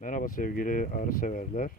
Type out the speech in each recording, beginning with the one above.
Merhaba sevgili arı severler,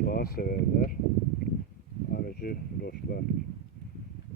doğa severler, arıcı dostlar.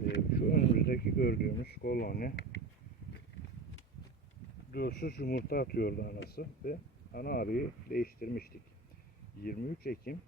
Ee, şu önümüzdeki gördüğümüz koloni dölsüz yumurta atıyordu anası ve ana arıyı değiştirmiştik. 23 Ekim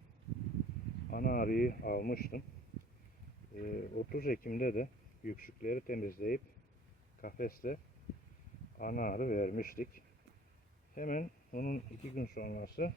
ana arıyı almıştım. Ee, 30 Ekim'de de yüksükleri temizleyip kafesle ana arı vermiştik. Hemen onun iki gün sonrası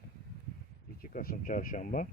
2 Kasım çarşamba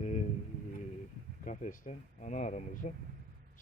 e, kafesten ana aramızı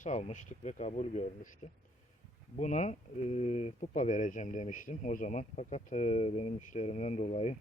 salmıştık ve kabul görmüştü. Buna e, pupa vereceğim demiştim o zaman fakat e, benim işlerimden dolayı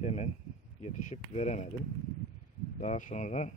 hemen yetişip veremedim. Daha sonra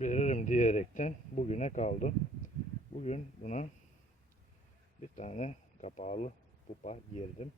veririm diyerekten bugüne kaldı. Bugün buna bir tane kapağlı pupa girdim.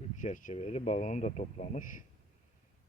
3 çerçeveli balonu da toplamış.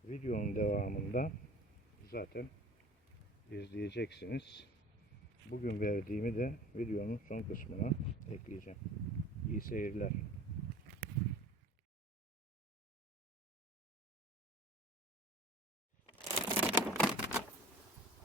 Videonun devamında zaten izleyeceksiniz. Bugün verdiğimi de videonun son kısmına ekleyeceğim. İyi seyirler.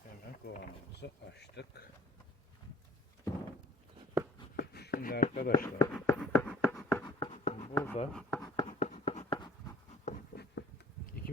Hemen kovanımızı açtık. Şimdi arkadaşlar burada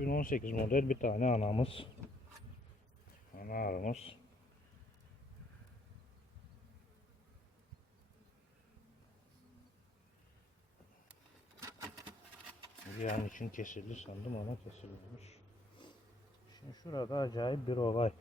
2018 model bir tane anamız. Ana arımız. Bir an için kesildi sandım ama kesilmemiş. Şimdi şurada acayip bir olay.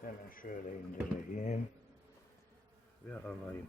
Hemen şöyle indireyim ve alayım.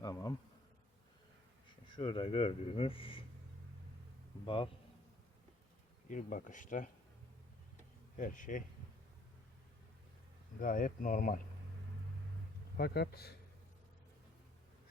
Tamam. Şimdi şurada gördüğümüz bal ilk bakışta her şey gayet normal. Fakat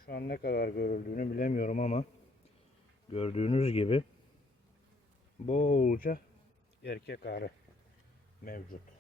şu an ne kadar görüldüğünü bilemiyorum ama gördüğünüz gibi bolca erkek arı mevcut.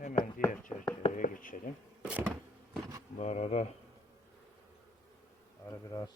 Hemen diğer çerçeveye geçelim. Bu arada arı biraz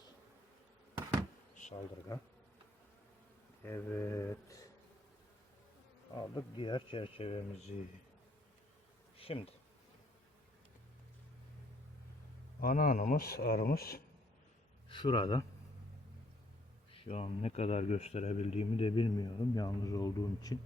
saldırgan. Evet. Aldık diğer çerçevemizi. Şimdi ana anamız arımız şurada. Şu an ne kadar gösterebildiğimi de bilmiyorum yalnız olduğum için.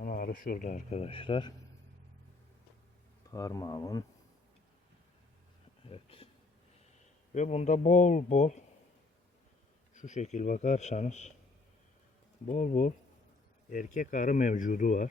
Ana arı şurada arkadaşlar. Parmağımın. Evet. Ve bunda bol bol şu şekil bakarsanız bol bol erkek arı mevcudu var.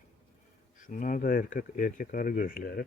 Şunlar da erkek erkek arı gözleri.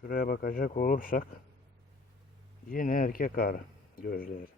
Şuraya bakacak olursak yine erkek arı gözleri.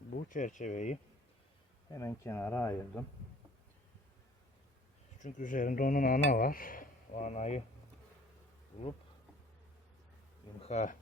Bu çerçeveyi hemen kenara ayırdım. Çünkü üzerinde onun ana var. O anayı bulup imha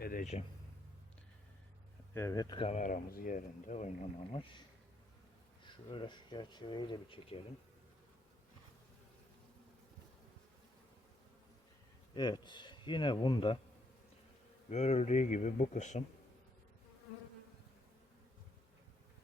edeceğim. Evet kameramız yerinde oynamamış. Şöyle şu çerçeveyi de bir çekelim. Evet yine bunda görüldüğü gibi bu kısım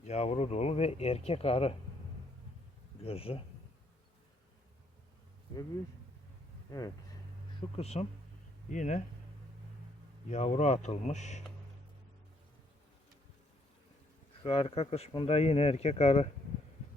yavru dolu ve erkek arı gözü. Bir evet şu kısım yine yavru atılmış. Şu arka kısmında yine erkek arı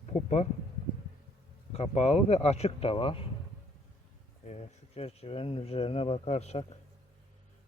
pupa kapalı ve açık da var. Ee, şu çerçevenin üzerine bakarsak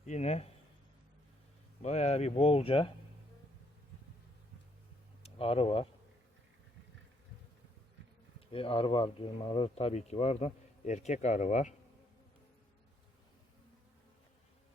yine bayağı bir bolca arı var. Ve arı var diyorum. Arı tabii ki var da erkek arı var.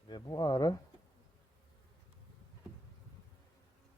Ve bu arı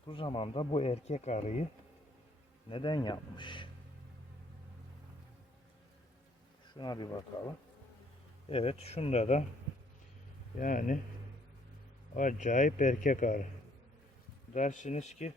bu zamanda bu erkek arıyı neden yapmış? Şuna bir bakalım. Evet şunda da yani acayip erkek arı. Dersiniz ki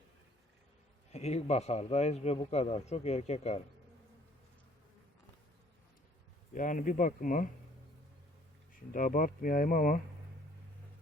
İlkbahardayız ve bu kadar çok erkek arı. Yani bir bakıma şimdi abartmayayım ama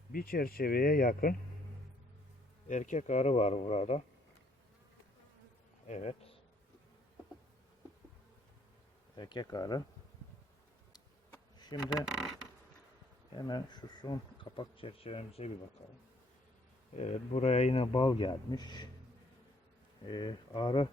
bir çerçeveye yakın erkek arı var burada. Evet. Erkek arı. Şimdi hemen şu son kapak çerçevemize bir bakalım. Evet buraya yine bal gelmiş. Ee, arı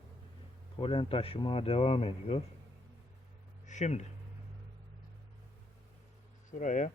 polen taşımaya devam ediyor. Şimdi şuraya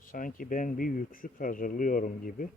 sanki ben bir yüksük hazırlıyorum gibi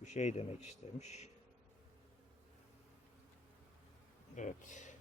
bir şey demek istemiş. Evet.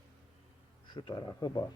Şu tarafı bal.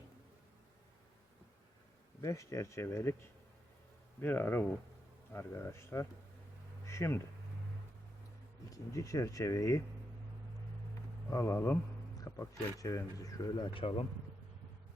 5 çerçevelik bir arı bu arkadaşlar. Şimdi ikinci çerçeveyi alalım. Kapak çerçevemizi şöyle açalım.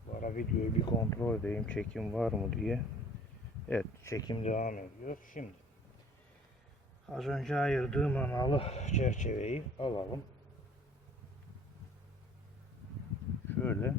Bu ara videoyu bir kontrol edeyim çekim var mı diye. Evet çekim devam ediyor. Şimdi az önce ayırdığım analı çerçeveyi alalım. Şöyle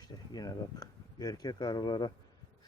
işte yine bak erkek arılara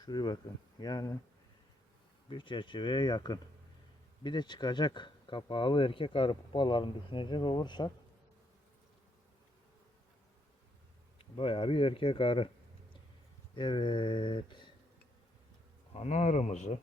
şuraya bakın yani bir çerçeveye yakın bir de çıkacak kapalı erkek arı pupalarını düşünecek olursak bayağı bir erkek arı evet ana arımızı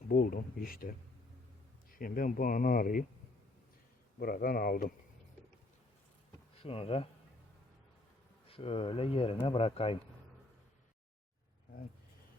buldum işte şimdi ben bu ana arıyı buradan aldım şunu da şöyle yerine bırakayım. Yani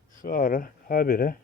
şu arı habire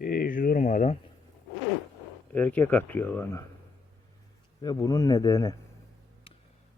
hiç durmadan erkek atıyor bana. Ve bunun nedeni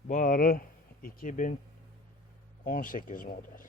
bu arı 2018 model.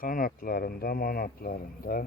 Kanatlarında, manatlarında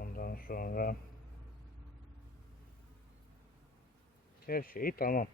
ondan sonra her şeyi tamam.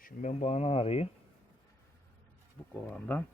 Şimdi ben bu ana arıyı bu kovandan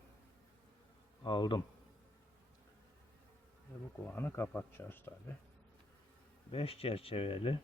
aldım. Ve bu kovanı kapatacağız tabi. 5 çerçeveli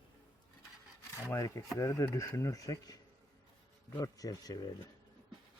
ama erkekleri de düşünürsek 4 çerçeveli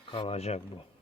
kalacak bu.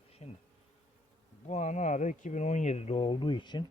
Bu ana arı 2017'de olduğu için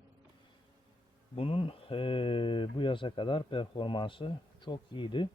bunun eee, bu yaza kadar performansı çok iyiydi.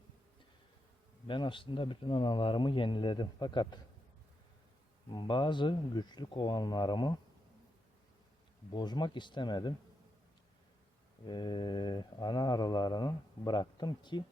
Ben aslında bütün analarımı yeniledim. Fakat bazı güçlü kovanlarımı bozmak istemedim. Ee, ana aralarını bıraktım ki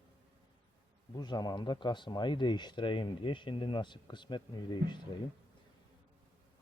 bu zamanda Kasım ayı değiştireyim diye. Şimdi nasip kısmet mi değiştireyim.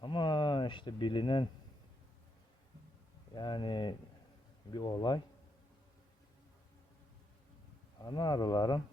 Ama işte bilinen yani bir olay ana arıların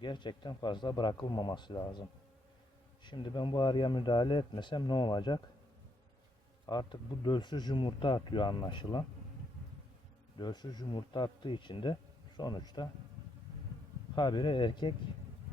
gerçekten fazla bırakılmaması lazım. Şimdi ben bu arıya müdahale etmesem ne olacak? Artık bu dölsüz yumurta atıyor anlaşılan. Dölsüz yumurta attığı için de sonuçta habire erkek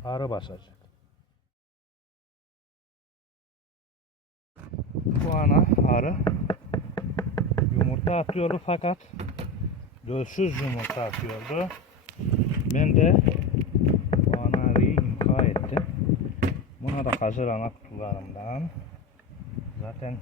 arı basacak. Bu ana arı yumurta atıyordu fakat dölsüz yumurta atıyordu. Ben de bu ana arıyı imha ettim. Buna da hazır ana kutularımdan. Zaten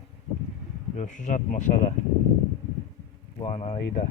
dölsüz atmasa da bu anayı da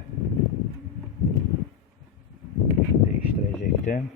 değiştirecektim.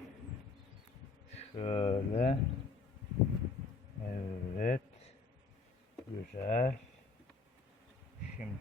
Şöyle. Evet. Güzel. Şimdi.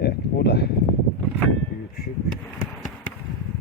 Evet bu da yüksük.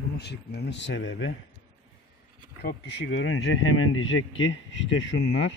Bunu silkmemin sebebi çok kişi görünce hemen diyecek ki işte şunlar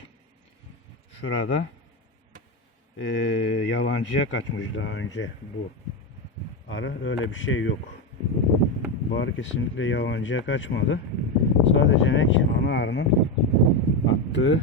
şurada eee, yalancıya kaçmış daha önce bu arı öyle bir şey yok. Bu arı kesinlikle yalancıya kaçmadı. Sadece ne ki ana arının attığı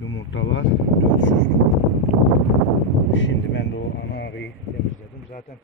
yumurtalar dölsüzdü. Şimdi ben de o ana arıyı temizledim. Zaten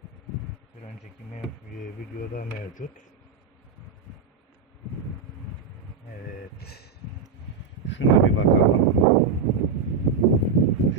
bir önceki mev- e, videoda mevcut. Evet. Şuna bir bakalım.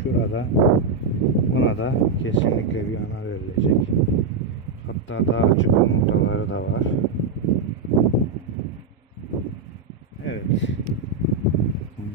Şurada buna da kesinlikle bir ana verilecek. Hatta daha açık yumurtaları da var. Evet.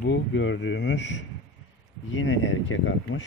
Bu gördüğümüz yine erkek atmış.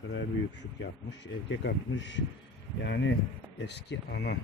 Şuraya bir yüksük yapmış. Erkek atmış. Yani eski ana.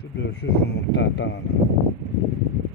Şu dörsüz yumurta atan ana.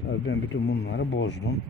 Tabii ben bütün bunları bozdum.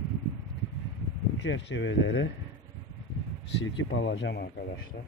Bu çerçeveleri silkip alacağım arkadaşlar.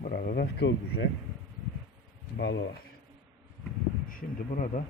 Burada da çok güzel balı var. Şimdi burada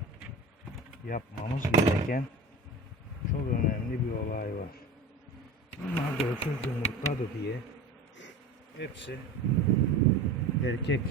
yapmamız gereken çok önemli bir olay var. Bunlar dörsüz yumurtadı diye hepsi erkek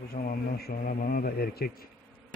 bu zamandan sonra bana da erkek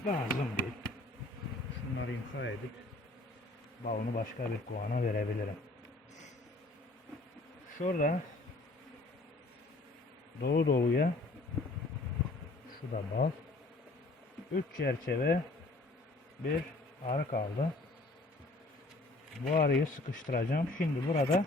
lazım değil. Şunları imha edip balını başka bir kovana verebilirim. Şurada dolu doluya şu da bal. 3 çerçeve bir arı kaldı. Bu arıyı sıkıştıracağım. Şimdi burada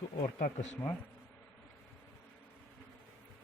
şu orta kısma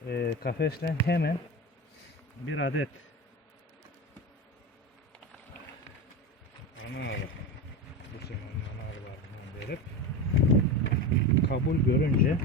e, kafesten hemen bir adet ana arı bu senenin ana arılarından verip kabul görünce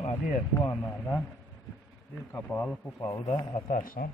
ona diğer puanlardan bir kapağlı pupağı da atarsam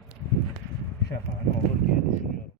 şahane olur diye düşünüyorum.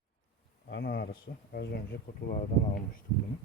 Ana arısı az önce kutulardan almıştık bunu.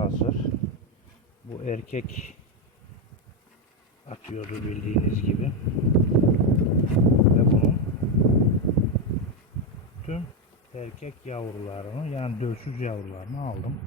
Hazır. Bu erkek atıyordu bildiğiniz gibi. Ve bunun tüm erkek yavrularını yani dölsüz yavrularını aldım.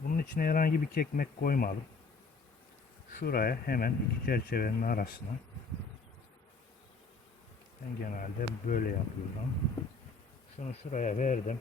Bunun içine herhangi bir kekmek koymadım. Şuraya hemen iki çerçevenin arasına ben genelde böyle yapıyorum. Şunu şuraya verdim.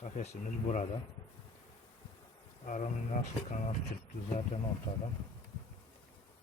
Kafesimiz burada. Arının nasıl kanat çırptı zaten ortada.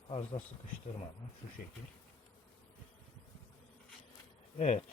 Fazla sıkıştırmadım şu şekil. Evet.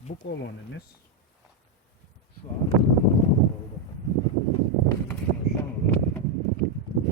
Bu kolonimiz şu an oldu.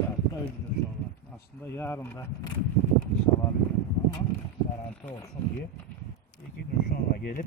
Sonra hatta üç gün sonra. Aslında yarın da salabilirim ama garanti olsun diye iki gün sonra gelip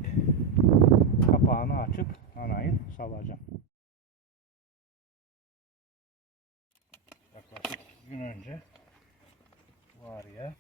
kapağını açıp anayı salacağım. Yaklaşık iki gün önce var ya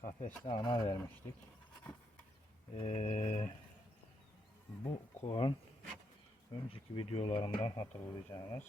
kafeste ana vermiştik. Ee, bu kovan önceki videolarımdan hatırlayacağınız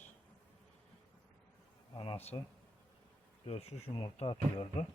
anası dölsüz yumurta atıyordu.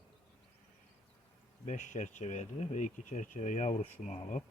5 çerçeveli ve 2 çerçeve yavrusunu alıp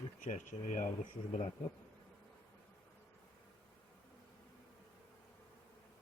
3 çerçeve yavrusuz bırakıp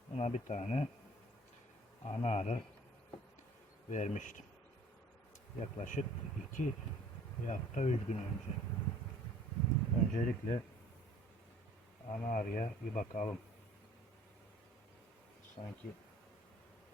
buna bir tane ana arı vermiştim. Yaklaşık 2 hafta 3 gün önce. Öncelikle ana arıya bir bakalım. Sanki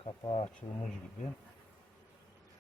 kapağı açılmış gibi.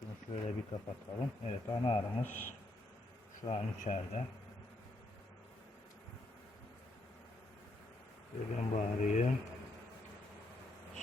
Şunu şöyle bir kapatalım. Evet ana şu an içeride. Bu arıyı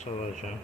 salacağım.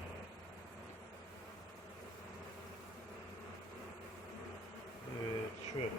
Evet şöyle.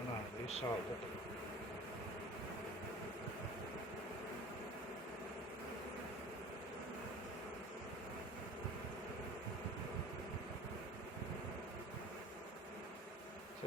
Ana arıyı saldık.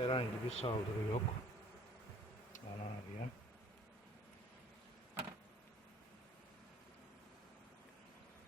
Herhangi bir saldırı yok. Ana arıya.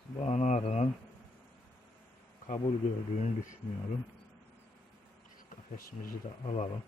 Bu ana arının kabul gördüğünü düşünüyorum. Şu kafesimizi de alalım.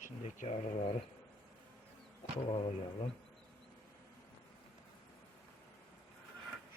İçindeki arıları kovalayalım.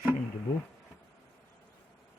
Şimdi bu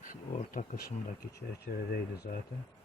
şu orta kısımdaki çerçevedeydi zaten.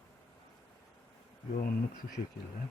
Yoğunluk şu şekilde.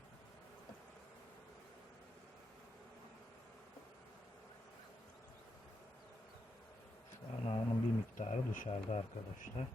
miktarı dışarıda arkadaşlar.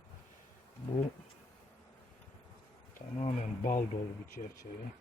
Bu tamamen bal dolu bir çerçeve.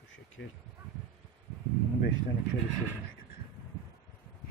Şu şekil. Bunu 5'ten 3'e düşürmüştük.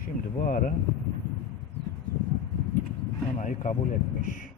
Şimdi bu ara onayı kabul etmiş.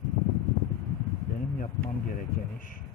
Benim yapmam gereken iş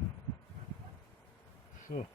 şu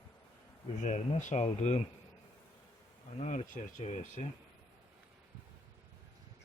üzerine saldığım ana arı çerçevesi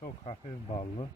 çok hafif ballı.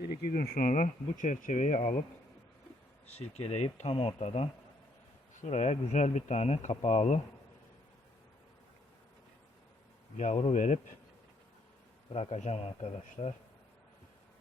Bir iki gün sonra bu çerçeveyi alıp silkeleyip tam ortadan şuraya güzel bir tane kapağlı yavru verip bırakacağım arkadaşlar.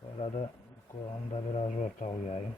Bu arada kovanda biraz orta uyayım.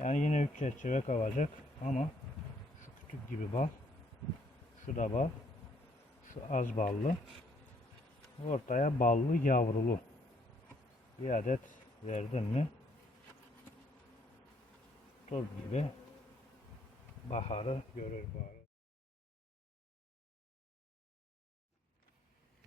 Yani yine üç çerçeve kalacak ama şu kütük gibi bal, şu da bal, şu az ballı, ortaya ballı yavrulu bir adet verdim mi toz gibi baharı görür arada.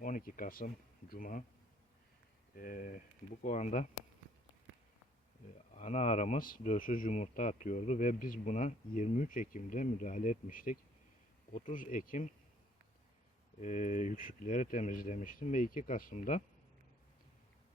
12 Kasım Cuma Ee, bu kovanda ana aramız dölsüz yumurta atıyordu ve biz buna 23 Ekim'de müdahale etmiştik. 30 Ekim e, yüksükleri temizlemiştim ve 2 Kasım'da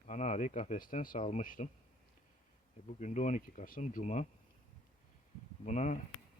ana arıyı kafesten salmıştım. E, bugün de 12 Kasım Cuma. Buna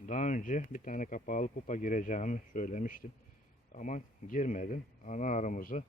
daha önce bir tane kapalı kupa gireceğimi söylemiştim. Ama girmedim. Ana arımızı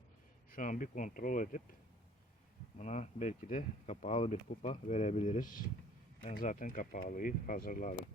şu an bir kontrol edip buna belki de kapalı bir kupa verebiliriz. Ben zaten kapalıyı hazırladım.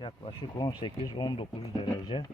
Yaklaşık 18-19 derece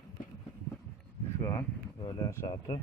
şu an öğlen saati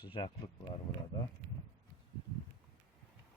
sıcaklık var burada.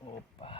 Hoppa.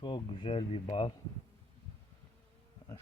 Çok güzel bir bal.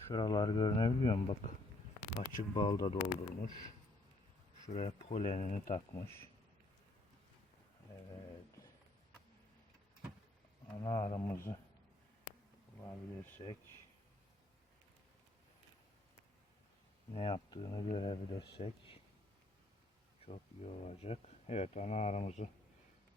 Şuralar görünebiliyor mu? Bak. Açık bal da doldurmuş. Şuraya polenini takmış. Evet. Ana arımızı bulabilirsek ne yaptığını görebilirsek çok iyi olacak. Evet ana arımızı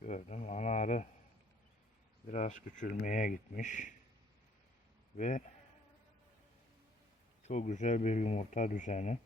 gördüm. Ana arı biraz küçülmeye gitmiş ve çok güzel bir yumurta düzeni.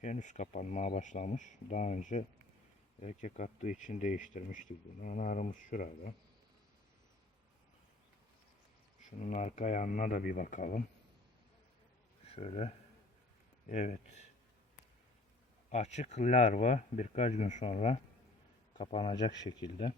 Henüz kapanmaya başlamış. Daha önce erkek attığı için değiştirmiştik bunu. Ana arımız şurada. Şunun arka yanına da bir bakalım. Şöyle. Evet. Açık larva birkaç gün sonra kapanacak şekilde.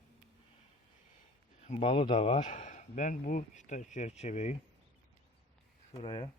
Balı da var. Ben bu işte çerçeveyi şuraya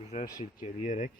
güzel silkeleyerek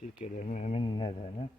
silkelememin nedeni.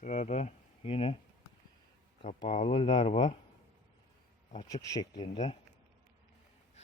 Şurada yine kapalı larva açık şeklinde.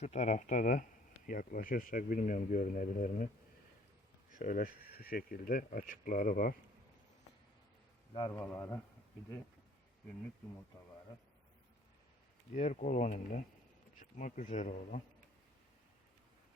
Şu tarafta da yaklaşırsak bilmiyorum görünebilir mi? Şöyle şu şekilde açıkları var. Larvaları bir de günlük yumurtaları. Diğer kolonimde çıkmak üzere olan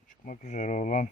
çıkmak üzere olan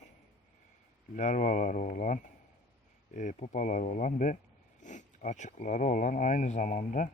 larvaları olan e, pupaları olan ve açıkları olan aynı zamanda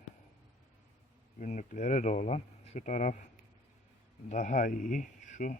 günlükleri de olan şu taraf daha iyi. Şu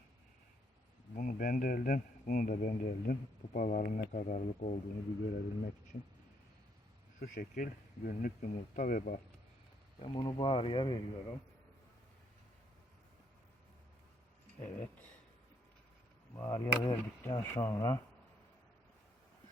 bunu ben de eldim bunu da ben de eldim. Pupaların ne kadarlık olduğunu bir görebilmek için. Şu şekil günlük yumurta ve bal. Ben bunu bu arıya veriyorum. Evet. Bağrıya verdikten sonra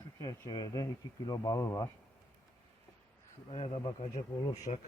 şu çerçevede 2 kilo balı var. Şuraya da bakacak olursak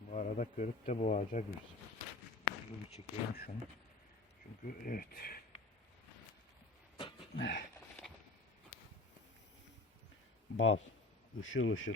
bu arada körük de boğacak yüz. Dur bir çekeyim şunu. Çünkü evet. Bal. ışıl ışıl.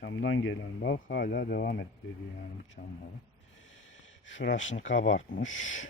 Çamdan gelen bal hala devam ediyor yani bu çam balı. Şurasını kabartmış.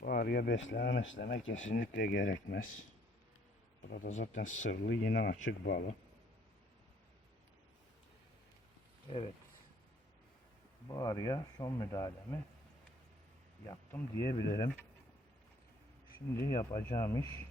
Bu arıya besleme mesleme kesinlikle gerekmez. Burada zaten sırlı yine açık balı. Evet. Bu arıya son müdahalemi yaptım diyebilirim. Şimdi yapacağım iş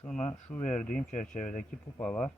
şuna şu verdiğim çerçevedeki pupalar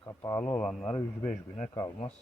kapağlı olanlara 105 güne kalmaz.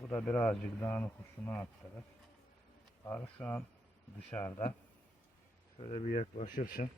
Bu da birazcık daha nüfusunu arttırır. Arı şu an dışarıda. Şöyle bir yaklaşırsın.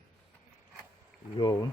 Yoğun.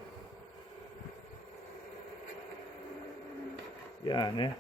Yani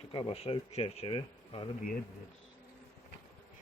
tıka basa 3 çerçeve arı diyebiliriz.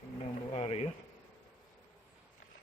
Şimdi ben bu arıyı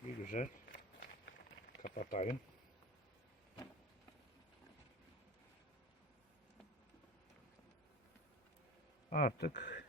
bir güzel kapatayım. Artık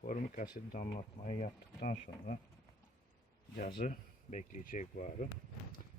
formik asit damlatmayı yaptıktan sonra yazı bekleyecek bu arı.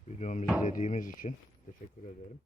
Videomuzu izlediğimiz için teşekkür ederim.